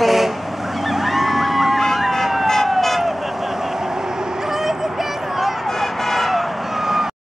happy.